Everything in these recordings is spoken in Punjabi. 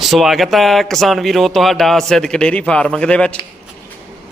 ਸਵਾਗਤ ਹੈ ਕਿਸਾਨ ਵੀਰੋ ਤੁਹਾਡਾ ਸਿੱਧਕ ਡੇਰੀ ਫਾਰਮਿੰਗ ਦੇ ਵਿੱਚ।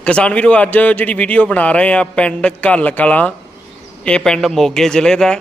ਕਿਸਾਨ ਵੀਰੋ, ਅੱਜ ਜਿਹੜੀ ਵੀਡੀਓ ਬਣਾ ਰਹੇ ਆ ਪਿੰਡ ਘੱਲ ਕਲਾਂ ਇਹ ਪਿੰਡ ਮੋਗੇ ਜ਼ਿਲ੍ਹੇ ਦਾ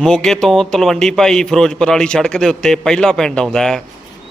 ਮੋਗੇ ਤੋਂ ਤਲਵੰਡੀ ਭਾਈ ਫਿਰੋਜ਼ਪੁਰ ਵਾਲੀ ਸੜਕ ਦੇ ਉੱਤੇ ਪਹਿਲਾ ਪਿੰਡ ਆਉਂਦਾ ਹੈ।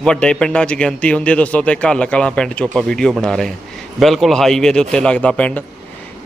ਵੱਡੇ ਪਿੰਡਾਂ 'ਚ ਗਿਣਤੀ ਹੁੰਦੀ ਹੈ ਦੋਸਤੋ ਤੇ ਘੱਲ ਕਲਾਂ ਪਿੰਡ 'ਚੋਂ ਆਪਾਂ ਵੀਡੀਓ ਬਣਾ ਰਹੇ ਹਾਂ। ਬਿਲਕੁਲ ਹਾਈਵੇ ਦੇ ਉੱਤੇ ਲੱਗਦਾ ਪਿੰਡ।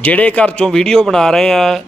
ਜਿਹੜੇ ਘਰ 'ਚੋਂ ਵੀਡੀਓ ਬਣਾ ਰਹੇ ਆ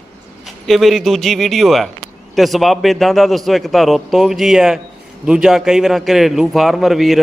ਇਹ ਮੇਰੀ ਦੂਜੀ ਵੀਡੀਓ ਹੈ। ਤੇ ਸਬੱਬ ਇਦਾਂ ਦਾ ਦੋਸਤੋ, ਇੱਕ ਤਾਂ ਰੋਤੋਵ ਜੀ ਹੈ ਦੂਜਾ ਕਈ ਵਾਰ ਘਰੇਲੂ ਫਾਰਮਰ ਵੀਰ,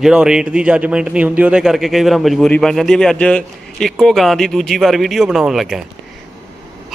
ਜਿਹੜਾ ਉਹ ਰੇਟ ਦੀ ਜੱਜਮੈਂਟ ਨਹੀਂ ਹੁੰਦੀ, ਉਹਦੇ ਕਰਕੇ ਕਈ ਵਾਰ ਮਜਬੂਰੀ ਬਣ ਜਾਂਦੀ ਹੈ ਵੀ ਅੱਜ ਇੱਕੋ ਗਾਂ ਦੀ ਦੂਜੀ ਵਾਰ ਵੀਡੀਓ ਬਣਾਉਣ ਲੱਗਾ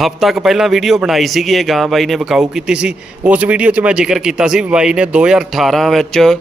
ਹਫ਼ਤਾ ਕੁ ਪਹਿਲਾਂ ਵੀਡੀਓ ਬਣਾਈ ਸੀਗੀ, ਇਹ ਗਾਂ ਬਾਈ ਨੇ ਵਿਕਾਊ ਕੀਤੀ ਸੀ। ਉਸ ਵੀਡੀਓ 'ਚ ਮੈਂ ਜ਼ਿਕਰ ਕੀਤਾ ਸੀ ਬਾਈ ਨੇ 2018 ਵਿੱਚ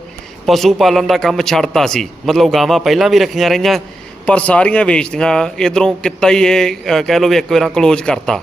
ਪਸ਼ੂ ਪਾਲਣ ਦਾ ਕੰਮ ਛੱਡਤਾ ਸੀ। ਮਤਲਬ ਗਾਵਾਂ ਪਹਿਲਾਂ ਵੀ ਰੱਖੀਆਂ ਰਹੀਆਂ, ਪਰ ਸਾਰੀਆਂ ਵੇਚਤੀਆਂ। ਇਧਰੋਂ ਕਿੱਤਾ ਹੀ ਇਹ ਕਹਿ ਲਓ ਵੀ ਇੱਕ ਵਾਰਾਂ ਕਲੋਜ਼ ਕਰਤਾ।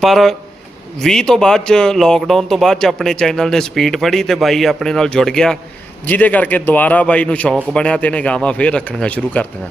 ਪਰ 20 ਤੋਂ ਬਾਅਦ ਚ ਲੋਕਡਾਊਨ ਤੋਂ ਬਾਅਦ ਚ ਆਪਣੇ ਚੈਨਲ ਨੇ ਸਪੀਡ ਫੜੀ ਤੇ ਬਾਈ ਆਪਣੇ ਨਾਲ ਜੁੜ ਗਿਆ, ਜਿਹਦੇ ਕਰਕੇ ਦੁਬਾਰਾ ਬਾਈ ਨੂੰ ਸ਼ੌਂਕ ਬਣਿਆ ਤੇ ਇਹਨੇ ਗਾਵਾਂ ਫੇਰ ਰੱਖਣੀਆਂ ਸ਼ੁਰੂ ਕਰਤੀਆਂ।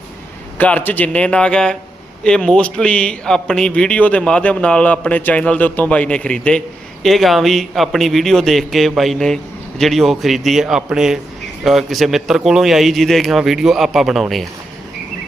ਘਰ 'ਚ ਜਿੰਨੇ ਨਾਗ ਹੈ, ਇਹ ਮੋਸਟਲੀ ਆਪਣੀ ਵੀਡੀਓ ਦੇ ਮਾਧਿਅਮ ਨਾਲ ਆਪਣੇ ਚੈਨਲ ਦੇ ਉੱਤੋਂ ਬਾਈ ਨੇ ਖਰੀਦੇ। ਇਹ ਗਾਂ ਵੀ ਆਪਣੀ ਵੀਡੀਓ ਦੇਖ ਕੇ ਬਾਈ ਨੇ ਜਿਹੜੀ ਉਹ ਖਰੀਦੀ ਹੈ, ਆਪਣੇ ਕਿਸੇ ਮਿੱਤਰ ਕੋਲੋਂ ਹੀ ਆਈ ਜਿਹਦੇ ਗਾਂ ਵੀਡੀਓ ਆਪਾਂ ਬਣਾਉਣੇ ਆ।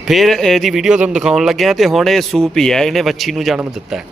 ਫਿਰ ਇਹਦੀ ਵੀਡੀਓ ਤੁਹਾਨੂੰ ਦਿਖਾਉਣ ਲੱਗਿਆ ਆ ਤੇ ਹੁਣ ਇਹ ਸੂਪ ਹੀ ਹੈ, ਇਹਨੇ ਵੱਛੀ ਨੂੰ ਜਨਮ ਦਿੱਤਾ ਹੈ।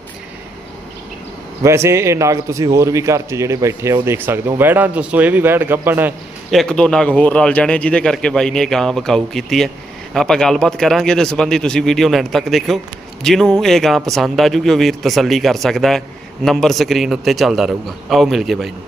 ਵੈਸੇ ਇਹ ਨਾਗ ਤੁਸੀਂ ਹੋਰ ਵੀ ਘਰ 'ਚ ਜਿਹੜੇ ਬੈਠੇ ਆ ਉਹ ਦੇਖ ਸਕਦੇ ਹੋ। ਵਹਿੜਾਂ ਦੋਸਤੋ ਇਹ ਵੀ ਵਹਿੜ ਗੱਬਣ ਹੈ। ਇੱਕ ਦੋ ਨਾਗ ਹੋਰ ਰਲ ਜਾਣੇ ਜਿਹਦੇ ਕਰਕੇ ਬਾਈ ਨੇ ਇਹ ਗਾਂ ਵਿਕਾਊ ਕੀਤੀ ਹੈ। ਆਪਾਂ ਗੱਲਬਾਤ ਕਰਾਂਗੇ ਇਹਦੇ ਸੰਬੰਧੀ ਤੁਸੀਂ ਵੀਡੀਓ ਨੂੰ ਐਂਡ ਤੱਕ ਦੇਖਿਓ। ਜਿਹਨੂੰ ਇਹ ਗਾਂ ਪਸੰਦ ਆ ਜੂਗੀ ਉਹ ਵੀਰ ਤਸੱਲੀ ਕਰ ਸਕਦਾ ਹੈ। ਨੰਬਰ ਸਕਰੀਨ ਉੱਤੇ ਚੱਲਦਾ ਰਹੂਗਾ। ਆਓ ਮਿਲ ਗਏ ਬਾਈ ਨੂੰ।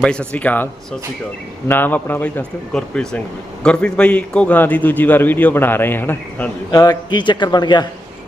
ਬਾਈ ਸਤਿ ਸ੍ਰੀ ਅਕਾਲ। ਸਤਿ ਸ਼੍ਰੀ ਅਕਾਲ। ਨਾਮ ਆਪਣਾ ਬਾਈ ਦੱਸ ਦਿਓ। ਗੁਰਪ੍ਰੀਤ ਸਿੰਘ ਗੁਰਪ੍ਰੀਤ ਬਾਈ ਇੱਕੋ ਗਾਂ ਦੀ ਦੂਜੀ ਵਾਰ ਵੀਡੀਓ ਬਣਾ ਰਹੇ ਆ ਹਨਾ? ਹਾਂਜੀ। ਕੀ ਚੱਕਰ ਬਣ ਗਿਆ?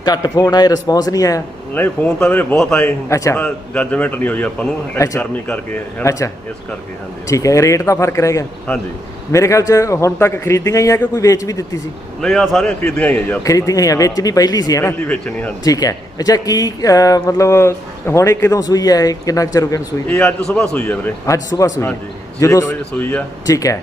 ਘੱਟ ਫੋਨ ਆਏ ਰਿਸਪੌਂਸ ਨਹੀਂ ਆਇਆ ਨਹੀਂ ਫੋਨ ਤਾਂ ਮੇਰੇ ਬਹੁਤ ਆਏ ਅੱਛਾ। ਜੱਜਮੈਂਟ ਨਹੀਂ ਹੋਈ ਆਪਾਂ ਨੂੰ। ਗਰਮੀ ਕਰਕੇ ਹੈ ਨਾ ਅੱਛਾ। ਇਸ ਕਰਕੇ ਹਾਂਜੀ ਠੀਕ ਹੈ ਰੇਟ ਦਾ ਫ਼ਰਕ ਰਹਿ ਗਿਆ ਹਾਂਜੀ ਮੇਰੇ ਖਿਆਲ ਚ ਹੁਣ ਤੱਕ ਖਰੀਦੀਆਂ ਹੀ ਆ ਕਿ ਕੋਈ ਵੇਚ ਵੀ ਦਿੱਤੀ ਸੀ? ਨਹੀਂ ਆ ਸਾਰੀਆਂ ਖਰੀਦੀਆਂ ਹੀ ਆ ਜੀ ਆਪਾਂ। ਖਰੀਦੀਆਂ ਹੀ ਆ ਵੇਚਣੀ ਪਹਿਲੀ ਸੀ ਹੈ ਨਾ? ਪਹਿਲੀ ਵੇਚਣੀ ਹਾਂਜੀ। ਠੀਕ ਹੈ। ਅੱਛਾ ਕੀ ਅਹ, ਮਤਲਬ ਹੁਣ ਇਹ ਕਦੋਂ ਸੂਈ ਹੈ? ਇਹ ਕਿੰਨਾ ਕੁ ਚਿਰ ਹੋ ਗਿਆ ਇਹਨੂੰ ਸੂਈ? ਇਹ ਅੱਜ ਸਵੇਰ ਸੂਈ ਹੈ ਵੀਰੇ। ਅੱਜ ਸਵੇਰ ਸੂਈ ਹੈ। ਹਾਂਜੀ ਜਦੋਂ 6 ਵਜੇ ਸੂਈ ਆ। ਠੀਕ ਹੈ।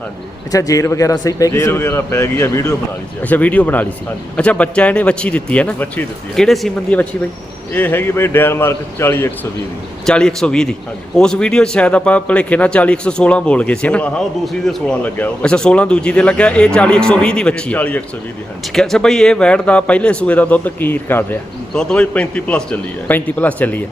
ਹਾਂਜੀ। ਅੱਛਾ ਜੇਰ ਵਗੈਰਾ ਸਹੀ ਪੈ ਗਈ ਜੇਰ ਸੀ? ਵਗੈਰਾ ਪੈ ਗਈ ਆ ਵੀਡੀਓ ਬਣਾ ਲਈ ਸੀ ਅੱਛਾ ਵੀਡੀਓ ਬਣਾ ਲਈ ਸੀ। ਹਾਂਜੀ। ਅੱਛਾ ਬੱਚਾ ਇਹਨੇ ਵੱਛੀ ਦਿੱਤੀ ਹੈ ਨਾ? ਵੱਛੀ ਦਿੱਤੀ ਹੈ। ਕਿਹੜੇ ਸੀਮਨ ਦੀ ਹੈ ਵੱਛੀ ਬਾਈ? ਇਹ ਹੈਗੀ ਬਈ ਡੈਨਮਾਰਕ 40120 ਦੀ। 40120 ਦੀ। ਹਾਂਜੀ। ਉਸ ਵੀਡੀਓ 'ਚ ਸ਼ਾਇਦ ਆਪਾਂ ਭਲੇਖੇ ਨਾਲ 40116 ਬੋਲ ਗਏ ਸੀ ਹੈ ਨਾ? 16 ਹਾਂ ਉਹ ਦੂਸਰੀ ਦੇ 16 ਲੱਗਿਆ ਉਹ ਅੱਛਾ 16 ਦੂਜੀ ਦੇ ਲੱਗਾ ਇਹ 40120 ਦੀ ਵੱਛੀ ਹੈ 40120 ਦੀ ਹਾਂਜੀ। ਠੀਕ ਹੈ ਅੱਛਾ ਬਾਈ ਇਹ ਵੈੜ ਦਾ ਪਹਿਲੇ ਸੂਏ ਦਾ ਦੁੱਧ ਕੀ ਰਿਕਾਰਡ ਰਿਹਾ? ਦੁੱਧ ਬਈ 35 ਪਲੱਸ ਚੱਲੀ ਹੈ। 35 ਪਲੱਸ ਚੱਲੀ ਹੈ।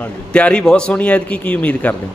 ਹਾਂਜੀ। ਤਿਆਰੀ ਬਹੁਤ ਸੋਹਣੀ ਹੈ ਕੀ ਕੀ ਉਮੀਦ ਕਰਦੇ ਹੋ?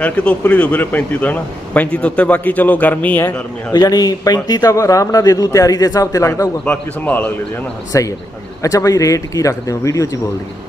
ਯਾਰ ਕਿਤੋਂ ਉੱਪਰ ਹੀ ਦੇ ਵੀਰੇ 35 ਤੋਂ ਹੈ ਨਾ? 35 ਤੋਂ ਉੱਤੇ ਬਾਕੀ ਚਲੋ ਗਰਮੀ ਹੈ। ਗਰਮੀ, ਹਾਂਜੀ। ਯਾਨੀ 35 ਤਾਂ ਆਰਾਮ ਨਾਲ ਦੇ ਦੂ ਤਿਆਰੀ ਦੇ ਹਿਸਾਬ ਤੇ ਲੱਗਦਾ ਹੋਊਗਾ। ਬਾਕੀ ਸੰਭਾਲ ਅਗਲੇ ਦੀ ਹੈ ਨਾ? ਸਹੀ ਹੈ ਬਾਈ। ਹਾਂਜੀ। ਅੱਛਾ ਬਾਈ ਰੇਟ ਕੀ ਰੱਖਦੇ ਹੋ? ਵੀਡੀਓ 'ਚ ਹੀ ਬੋਲ ਦਈਏ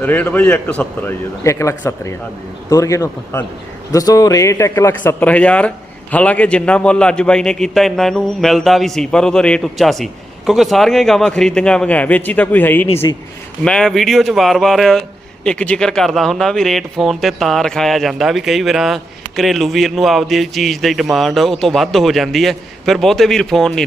ਰੇਟ ਬਈ 170 ਆ ਜੀ ਇਹਦਾ। 1 ਲੱਖ 70 ਹਜ਼ਾਰ। ਹਾਂਜੀ ਤੋਰ ਗਏ ਨੂੰ ਆਪਾਂ। ਹਾਂਜੀ। ਦੋਸਤੋ ਰੇਟ 1 ਲੱਖ 70 ਹਜ਼ਾਰ। ਹਾਲਾਂਕਿ ਜਿੰਨਾ ਮੁੱਲ ਅੱਜ ਬਾਈ ਨੇ ਕੀਤਾ ਇੰਨਾ ਇਹਨੂੰ ਮਿਲਦਾ ਵੀ ਸੀ ਪਰ ਉਹਦਾ ਰੇਟ ਉੱਚਾ ਸੀ। ਕਿਉਂਕਿ ਸਾਰੀਆਂ ਹੀ ਗਾਵਾਂ ਖਰੀਦੀਆਂ ਵਗਾਂ ਵੇਚੀ ਤਾਂ ਕੋਈ ਹੈ ਹੀ ਨਹੀਂ ਸੀ। ਮੈਂ ਵੀਡੀਓ 'ਚ ਵਾਰ-ਵਾਰ ਇੱਕ ਜ਼ਿਕਰ ਕਰਦਾ ਹੁੰਨਾ ਵੀ ਰੇਟ ਫੋਨ ਤੇ ਤਾਂ ਰਖਾਇਆ ਜਾਂਦਾ ਵੀ ਕਈ ਵਾਰਾਂ ਘਰੇਲੂ ਵੀਰ ਨੂੰ ਆਪਦੀ ਚੀਜ਼ ਦੀ ਡਿਮਾਂਡ ਉਹ ਤੋਂ ਵੱਧ ਹੋ ਜਾਂਦੀ ਹੈ ਫਿਰ ਬਹੁਤੇ ਵੀਰ ਫੋਨ ਨਹੀਂ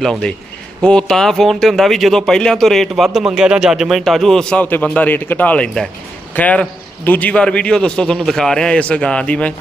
ਲਾਉਂਦੇ। ਉਹ ਤਾਂ ਫੋਨ ਤੇ ਹੁੰਦਾ ਵੀ ਜਦੋਂ ਪਹਿਲਿਆਂ ਤੋਂ ਰੇਟ ਵੱਧ ਮੰਗਿਆ ਜਾਂ ਜੱਜਮੈਂਟ ਆਜੂ ਉਸ ਹਿਸਾਬ ਤੇ ਬੰਦਾ ਰੇਟ ਘਟਾ ਲੈਂਦਾ ਖੈਰ, ਦੂਜੀ ਵਾਰ ਵੀਡੀਓ ਦੋਸਤੋ ਤੁਹਾਨੂੰ ਦਿਖਾ ਰਿਹਾ ਇਸ ਗਾਂ ਦੀ ਮੈਂ।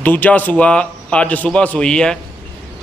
ਦੂਜਾ ਸੂਆ ਅੱਜ ਸਵੇਰ ਸੂਈ ਹੈ।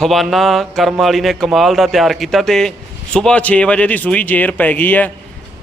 ਹਵਾਨਾ ਕਰਮ ਵਾਲੀ ਨੇ ਕਮਾਲ ਦਾ ਤਿਆਰ ਕੀਤਾ ਤੇ ਸਵੇਰ 6 ਵਜੇ ਦੀ ਸੂਈ ਜੇਰ ਪੈ ਗਈ ਹੈ।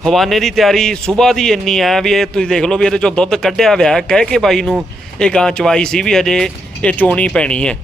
ਹਵਾਨੇ ਦੀ ਤਿਆਰੀ ਸਵੇਰ ਦੀ ਇੰਨੀ ਹੈ ਵੀ ਇਹ ਤੁਸੀਂ ਦੇਖ ਲਓ ਵੀ ਇਹਦੇ ਚੋਂ ਦੁੱਧ ਕੱਢਿਆ ਹੋਇਆ ਕਹਿ ਕੇ ਬਾਈ ਨੂੰ ਇਹ ਗਾਂ ਚਵਾਈ ਸੀ ਵੀ ਹਜੇ ਇਹ ਚੋਣੀ ਪੈਣੀ ਹੈ।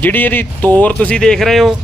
ਜਿਹੜੀ ਇਹਦੀ ਤੋਰ ਤੁਸੀਂ ਦੇਖ ਰਹੇ ਹੋ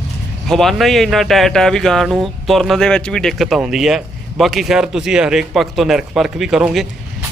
ਹਵਾਨਾ ਹੀ ਇੰਨਾ ਟਾਈਟ ਹੈ ਵੀ ਗਾਂ ਨੂੰ ਤੁਰਨ ਦੇ ਵਿੱਚ ਵੀ ਦਿੱਕਤ ਆਉਂਦੀ ਹੈ। ਬਾਕੀ ਖੈਰ ਤੁਸੀਂ ਹਰੇਕ ਪੱਖ ਤੋਂ ਨਿਰਖ ਪਰਖ ਵੀ ਕਰੋਗੇ।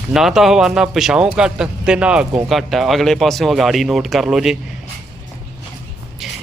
ਨਾ ਤਾਂ ਹਵਾਨਾ ਪਿਛਾਓਂ ਘੱਟ ਤੇ ਨਾ ਅੱਗੋਂ ਘੱਟ ਹੈ ਅਗਲੇ ਪਾਸਿਓਂ ਅਗਾੜੀ ਨੋਟ ਕਰ ਲਓ ਜੇ।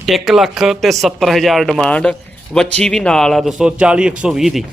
1 ਲੱਖ ਤੇ 70 ਹਜ਼ਾਰ ਡਿਮਾਂਡ, ਵੱਛੀ ਵੀ ਨਾਲ ਆ ਦੋਸਤੋ 40 120 ਦੀ।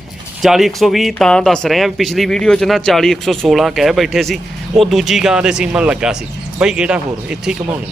40 120 ਤਾਂ ਦੱਸ ਰਹੇ ਆ ਵੀ ਪਿਛਲੀ ਵੀਡੀਓ 'ਚ ਨਾ 40 116 ਕਹਿ ਬੈਠੇ ਸੀ। ਉਹ ਦੂਜੀ ਗਾਂ ਦੇ ਸੀਮਨ ਲੱਗਾ ਸੀ। ਬਈ ਕਿਹੜਾ ਹੋਰ? ਇੱਥੇ ਹੀ ਘਮਾਉਣੀ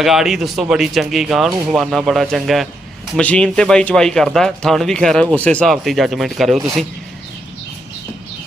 ਅਗਾੜੀ ਦੋਸਤੋ ਬੜੀ ਚੰਗੀ ਗਾਂ ਨੂੰ, ਹਵਾਨਾ ਬੜਾ ਚੰਗਾ। ਹੈ ਮਸ਼ੀਨ ਤੇ ਬਾਈ ਚਵਾਈ ਕਰਦਾ, ਥਣ ਵੀ ਖੈਰ ਉਸੇ ਹਿਸਾਬ ਤੇ ਜੱਜਮੈਂਟ ਕਰਿਓ ਤੁਸੀਂ।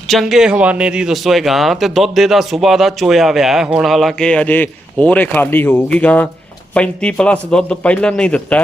ਚੰਗੇ ਹਵਾਨੇ ਦੀ ਦੱਸੋ ਇਹ ਗਾਂ, ਤੇ ਦੁੱਧ ਇਹਦਾ ਸਵੇਰ ਦਾ ਚੋਇਆ ਹੋਇਆ ਹੁਣ ਹਾਲਾਂਕਿ ਅਜੇ ਹੋਰ ਇਹ ਖਾਲੀ ਹੋਊਗੀ ਗਾਂ। 35 ਪਲੱਸ ਦੁੱਧ ਪਹਿਲਾਂ ਨਹੀਂ ਦਿੱਤਾ।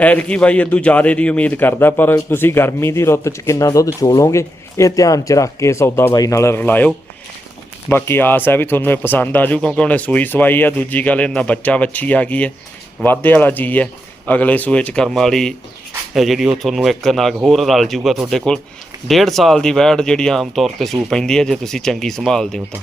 ਹੈ। ਬਾਈ ਇਦੋਂ ਜ਼ਿਆਦਾ ਦੀ ਉਮੀਦ ਕਰਦਾ, ਪਰ ਤੁਸੀਂ ਗਰਮੀ ਦੀ ਰੁੱਤ 'ਚ ਕਿੰਨਾ ਦੁੱਧ ਚੋਲੋਗੇ, ਇਹ ਧਿਆਨ 'ਚ ਰੱਖ ਕੇ ਸੌਦਾ ਬਾਈ ਨਾਲ ਰਲਾਇਓ। ਬਾਕੀ ਆਸ ਹੈ ਵੀ ਤੁਹਾਨੂੰ ਇਹ ਪਸੰਦ ਆ ਜੂ ਕਿਉਂਕਿ ਉਹਨੇ ਸੂਈ ਸਵਾਈ ਆ, ਦੂਜੀ ਗੱਲ ਇਹਨਾਂ ਬੱਚਾ ਵੱਛੀ ਆ ਗਈ ਹੈ, ਵਾਧੇ ਵਾਲਾ ਜੀ ਹੈ। ਅਗਲੇ ਸੂਏ 'ਚ ਕਰਮ ਵਾਲੀ ਜਿਹੜੀ ਉਹ ਤੁਹਾਨੂੰ ਇੱਕ ਨਾਗ ਹੋਰ ਰਲ ਜੂਗਾ ਤੁਹਾਡੇ ਕੋਲ। ਡੇਢ ਸਾਲ ਦੀ ਵੈੜ ਜਿਹੜੀ ਆਮ ਤੌਰ ਤੇ ਸੂ ਪੈਂਦੀ ਹੈ, ਜੇ ਤੁਸੀਂ ਚੰਗੀ ਸੰਭਾਲਦੇ ਹੋ ਤਾਂ।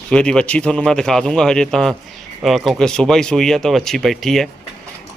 ਸੋ ਇਹਦੀ ਵੱਛੀ ਤੁਹਾਨੂੰ ਮੈਂ ਦਿਖਾ ਦੂੰਗਾ ਹਜੇ ਤਾਂ ਕਿਉਂਕਿ ਸਵੇਰ ਹੀ ਸੂਈ ਹੈ ਤਾਂ ਵੱਛੀ ਬੈਠੀ ਹੈ।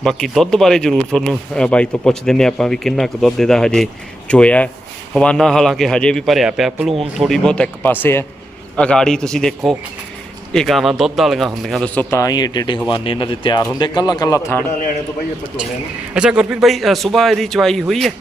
ਬਾਕੀ ਦੁੱਧ ਬਾਰੇ ਜ਼ਰੂਰ ਤੁਹਾਨੂੰ ਬਾਈ ਤੋਂ ਪੁੱਛ ਦਿੰਨੇ ਆਪਾਂ ਵੀ ਕਿੰਨਾ ਕੁ ਦੁੱਧ ਇਹਦਾ ਹਜੇ ਚੋਇਆ ਹੈ। ਹਵਾਨਾ ਹਾਲਾਂਕਿ ਹਜੇ ਵੀ ਭਰਿਆ ਪਿਆ, ਭਲੂਣ ਥੋੜੀ ਬਹੁਤ ਇੱਕ ਪਾਸੇ ਹੈ। ਅਗਾੜੀ ਤੁਸੀਂ ਦੇਖੋ ਇਹ ਗਾਵਾਂ ਦੁੱਧ ਵਾਲੀਆਂ ਹੁੰਦੀਆਂ ਦੋਸਤੋ ਤਾਂ ਹੀ ਏਡੇ ਏਡੇ ਹਵਾਨੇ ਇਹਨਾਂ ਦੇ ਤਿਆਰ ਹੁੰਦੇ ਕੱਲਾ ਕੱਲਾ ਥਣ ਕਿਹੜਾ ਲਿਆਣੇ ਤੋਂ ਬਾਈ ਆਪਾਂ ਚੋਣੇ ਨੂੰ? ਅੱਛਾ ਗੁਰਪ੍ਰੀਤ ਬਾਈ ਸਵੇਰ ਇਹਦੀ ਚਵਾਈ ਹੋਈ ਹੈ?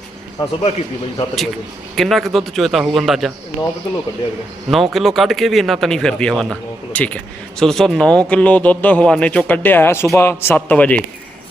ਹਾਂ ਸਵੇਰ ਕੀਤੀ ਬਾਈ 7 ਵਜੇ। ਕਿੰਨਾ ਕੁ ਦੁੱਧ ਚੋਇਤਾ ਹੋਊ ਅੰਦਾਜ਼ਾ? 9 ਕਿਲੋ ਕੱਢਿਆ ਵੀਰੇ। 9 ਕਿਲੋ ਕੱਢ ਕੇ ਵੀ ਇੰਨਾ ਤਾਂ ਨਹੀਂ ਫਿਰਦੀ ਹਵਾਨਾ। ਠੀਕ ਹੈ। ਸੋ ਦੋਸਤੋ 9 ਕਿਲੋ ਦੁੱਧ ਹਵਾਨੇ ਚੋਂ ਕੱਢਿਆ ਹੈ ਸਵੇਰ 7 ਵਜੇ।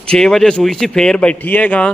6 ਵਜੇ ਸੂਈ ਸੀ ਫੇਰ ਬੈਠੀ ਹੈ ਗਾਂ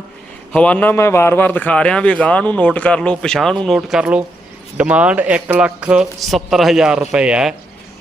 ਹਵਾਨਾ ਮੈਂ ਵਾਰ-ਵਾਰ ਦਿਖਾ ਰਿਹਾ ਵੀ ਗਾਂ ਨੂੰ ਨੋਟ ਕਰ ਲਓ ਪਛਾਣ ਨੂੰ ਨੋਟ ਕਰ ਲਓ। ਡਿਮਾਂਡ 1 ਲੱਖ 70 ਹਜ਼ਾਰ ਰੁਪਏ ਹੈ।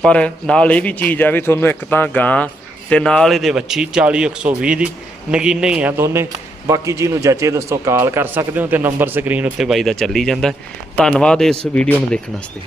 ਪਰ ਨਾਲ ਇਹ ਵੀ ਚੀਜ਼ ਆ ਵੀ ਤੁਹਾਨੂੰ ਇੱਕ ਤਾਂ ਗਾਂ ਤੇ ਨਾਲ ਇਹਦੇ ਵੱਛੀ 40 120 ਦੀ ਨਗੀਨੇ ਹੀ ਆ ਦੋਨੇ। ਬਾਕੀ ਜੀ ਨੂੰ ਜੱਚੇ ਦੋਸਤੋ ਕਾਲ ਕਰ ਸਕਦੇ ਹੋ ਤੇ ਨੰਬਰ ਸਕਰੀਨ ਉੱਤੇ ਬਾਈ ਦਾ ਚੱਲੀ ਜਾਂਦਾ। ਧੰਨਵਾਦ ਇਸ ਵੀਡੀਓ ਨੂੰ ਦੇਖਣ ਵਾਸਤੇ।